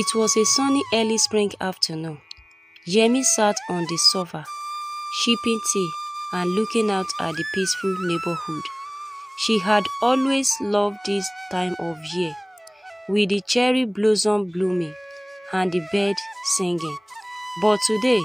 It was a sunny early spring afternoon. Yemi sat on the sofa, sipping tea and looking out at the peaceful neighborhood. She had always loved this time of year, with the cherry blossom blooming and the birds singing. But today,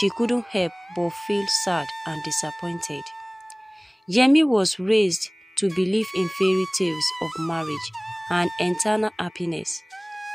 she couldn't help but feel sad and disappointed. Yemi was raised to believe in fairy tales of marriage and eternal happiness.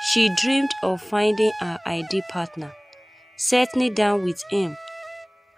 She dreamed of finding her ideal partner, settling down with him,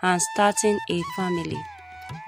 and starting a family.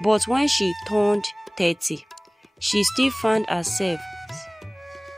But when she turned 30, she still found herself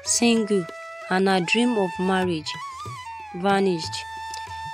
single and her dream of marriage vanished.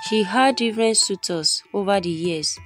She had different suitors over the years,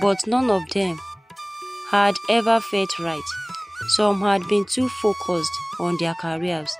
but none of them had ever felt right. Some had been too focused on their careers,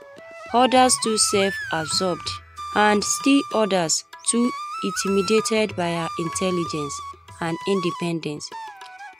others too self-absorbed, and still others too intimidated by her intelligence and independence.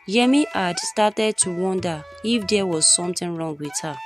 Yemi had started to wonder if there was something wrong with her,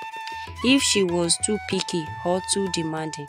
if she was too picky or too demanding.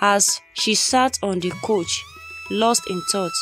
As she sat on the coach, lost in thought,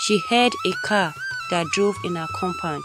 she heard a car that drove in her compound.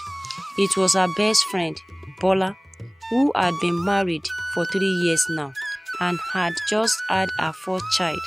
It was her best friend, Bola, who had been married for three years now and had just had her fourth child.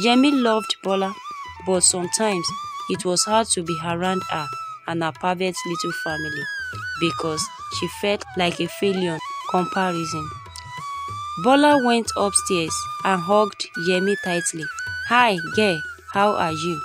Yemi loved Bola, but sometimes it was hard to be around her and her perfect little family because she felt like a failure comparison. Bola went upstairs and hugged Yemi tightly. Hi, girl, how are you?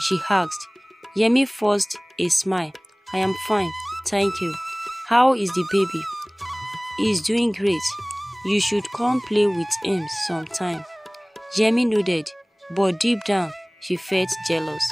She asked. Yemi forced a smile. I am fine, thank you. How is the baby? He's doing great. You should come play with him sometime. Yemi nodded, but deep down, she felt jealous.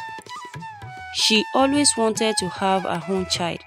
She always wanted to have her own child,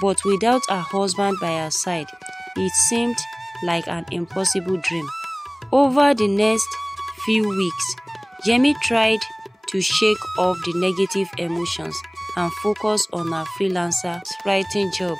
but without her husband by her side, it seemed like an impossible dream. Over the next few weeks, Yemi tried to shake off the negative emotions and focus on her freelancer writing job.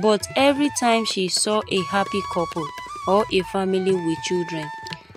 But every time she saw a happy couple or a family with children,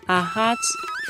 her heart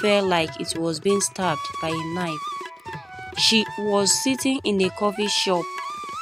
felt like it was being stabbed by a knife. She was sitting in a coffee shop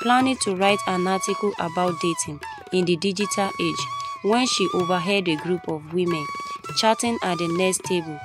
planning to write an article about dating in the digital age when she overheard a group of women chatting at the next table.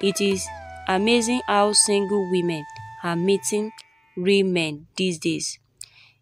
It is amazing how single women are meeting real men these days.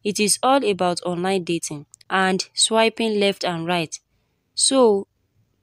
It is all about online dating and swiping left and right. So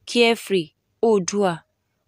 carefree, oh Dua,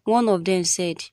one of them said.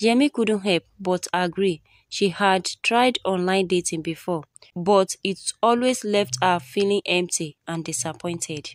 Yemi couldn't help but agree she had tried online dating before, but it always left her feeling empty and disappointed.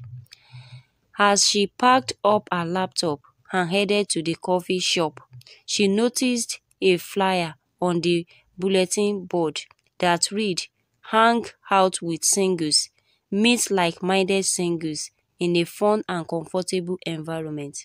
As she packed up her laptop and headed to the coffee shop, she noticed a flyer on the bulletin board that read, Hang out with singles, meet like-minded singles in a fun and comfortable environment.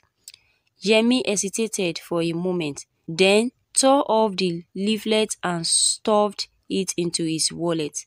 Yemi hesitated for a moment, then tore off the leaflet and stuffed it into his wallet.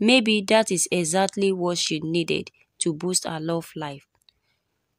Maybe that is exactly what she needed to boost her love life.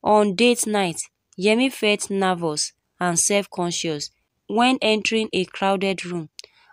On date night, Yemi felt nervous and self-conscious when entering a crowded room,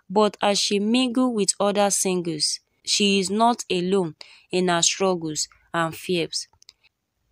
but as she mingled with other singles, she is not alone in her struggles and fears.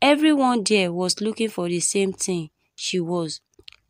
Everyone there was looking for the same thing she was,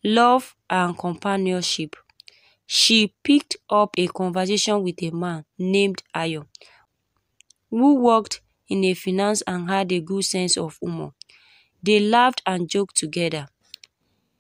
love and companionship. She picked up a conversation with a man named Ayo, who worked in a finance and had a good sense of humor. They laughed and joked together,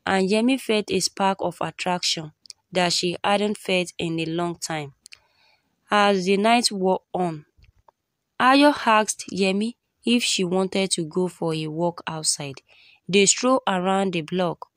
and Yemi felt a spark of attraction that she hadn't felt in a long time. As the night wore on, Ayo asked Yemi if she wanted to go for a walk outside. They strolled around the block,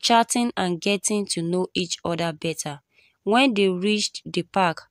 chatting and getting to know each other better. When they reached the park,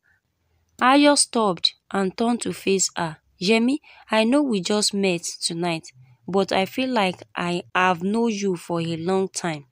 Ayo stopped and turned to face her. Yemi, I know we just met tonight, but I feel like I have known you for a long time.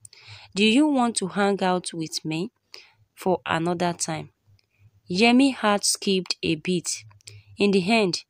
Do you want to hang out with me for another time? Yemi heart skipped a beat. In the end,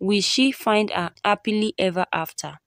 will she find her happily ever after?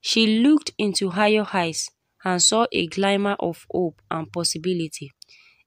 She looked into Ayo's eyes and saw a glimmer of hope and possibility.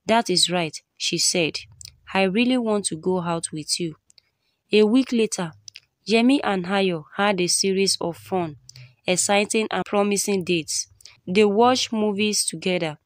That is right, she said. I really want to go out with you. A week later, Yemi and Ayo had a series of fun, exciting and promising dates. They watched movies together,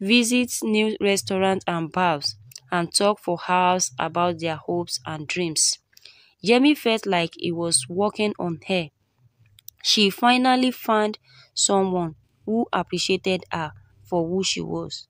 visit new restaurants and bars, and talk for hours about their hopes and dreams. Yemi felt like he was working on her. She finally found someone who appreciated her for who she was,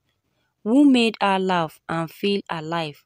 who made her laugh and feel alive.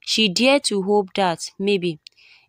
She dared to hope that maybe,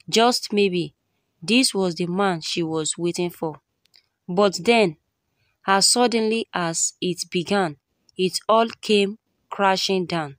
just maybe, this was the man she was waiting for. But then, as suddenly as it began, it all came crashing down.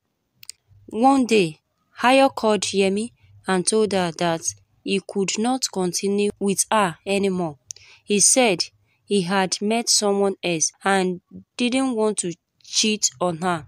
One day, Ayo called Yemi and told her that he could not continue with her anymore. He said he had met someone else and didn't want to cheat on her.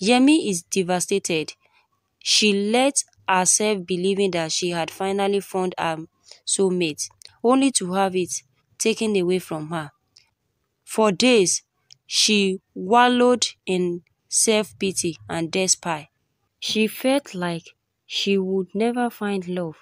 Yemi is devastated. She let herself believing that she had finally found her soulmate, only to have it taken away from her. For days, she wallowed in self-pity and despair. She felt like she would never find love,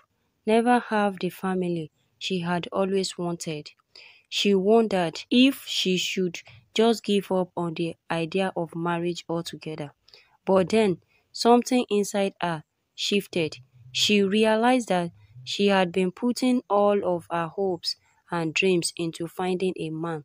never have the family she had always wanted. She wondered if she should just give up on the idea of marriage altogether. But then, something inside her shifted. She realized that she had been putting all of her hopes and dreams into finding a man,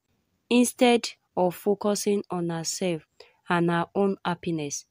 instead of focusing on herself and her own happiness.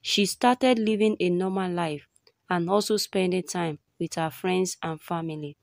She started living a normal life and also spending time with her friends and family.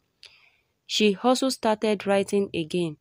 She also started writing again,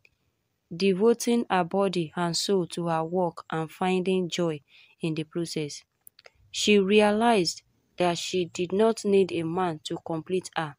devoting her body and soul to her work and finding joy in the process. She realized that she did not need a man to complete her,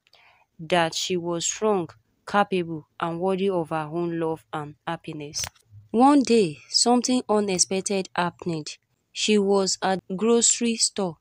that she was strong, capable, and worthy of her own love and happiness. One day, something unexpected happened. She was at grocery store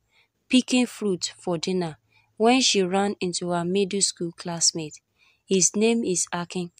picking fruit for dinner when she ran into her middle school classmate. His name is Akin.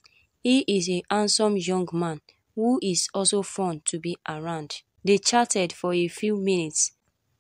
He is a handsome young man who is also fun to be around. They chatted for a few minutes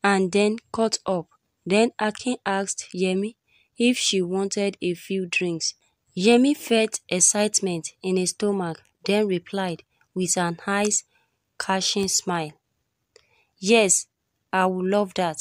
and then caught up. Then Akin asked Yemi if she wanted a few drinks. Yemi felt excitement in his stomach, then replied with an eyes-catching smile. Yes, I would love that.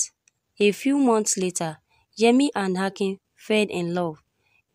A few months later, Yemi and Akin fell in love.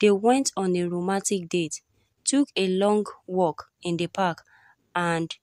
They went on a romantic date, took a long walk in the park, and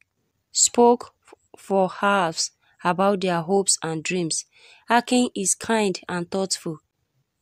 spoke for hours about their hopes and dreams. Akin is kind and thoughtful.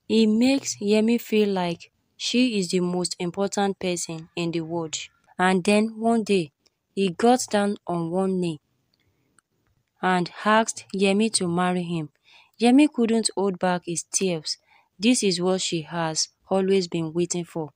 He makes Yemi feel like she is the most important person in the world. And then one day, he got down on one knee and asked Yemi to marry him. Yemi couldn't hold back his tears. This is what she has always been waiting for.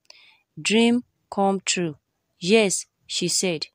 Dream come true. Yes, she said,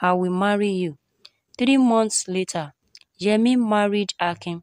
I will marry you. Three months later, Yemi married Akin.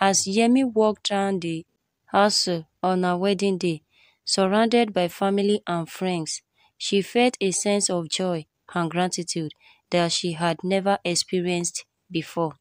As Yemi walked down the house on her wedding day, surrounded by family and friends, she felt a sense of joy and gratitude that she had never experienced before.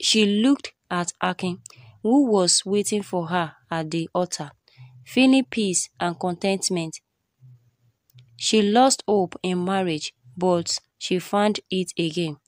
She looked at Akin, who was waiting for her at the altar, feeling peace and contentment. She lost hope in marriage, but she found it again.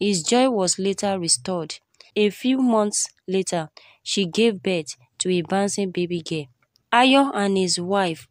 His joy was later restored. A few months later, she gave birth to a bouncing baby girl. Ayo and his wife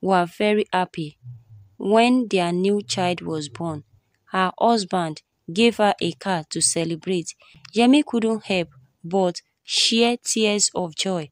were very happy when their new child was born. Her husband gave her a car to celebrate. Yemi couldn't help but shed tears of joy.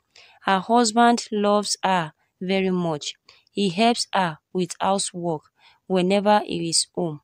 Her husband loves her very much. He helps her with housework whenever he is home.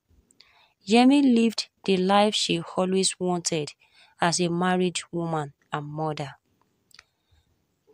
Yemi lived the life she always wanted as a married woman and mother.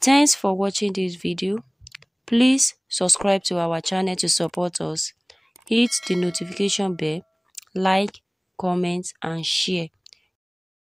Thanks for watching this video. Please subscribe to our channel to support us. Hit the notification bell, like, comment and share.